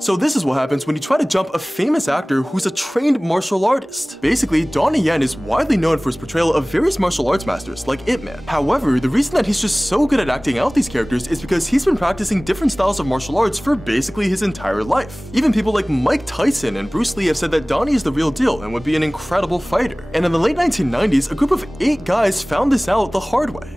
So this is what happens when you try to jump a famous actor who's a trained martial artist. Basically, Donnie Yen is widely known for his portrayal of various martial arts masters like Ip Man. However, the reason that he's just so good at acting out these characters is because he's been practicing different styles of martial arts for basically his entire life. Even people like Mike Tyson and Bruce Lee have said that Donnie is the real deal and would be an incredible fighter. And in the late 1990s, a group of eight guys found this out the hard way.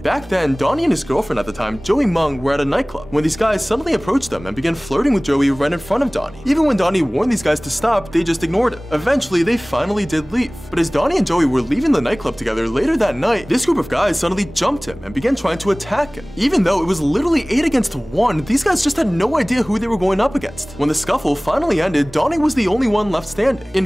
Back then, Donnie and his girlfriend at the time, Joey Meng, were at a nightclub when these guys suddenly approached them and began flirting with Joey right in front of Donnie. Even when Donnie warned these guys to stop, they just ignored it. Eventually, they finally did leave. But as Donnie and Joey were leaving the nightclub together later that night, this group of guys suddenly jumped him and began trying to attack him. Even though it was literally 8 against 1, these guys just had no idea who they were going up against. When the scuffle finally ended, Donnie was the only one left standing. In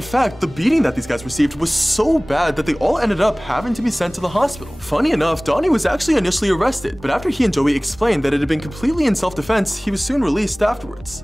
fact, the beating that these guys received was so bad that they all ended up having to be sent to the hospital. Funny enough, Donnie was actually initially arrested, but after he and Joey explained that it had been completely in self-defense, he was soon released afterwards.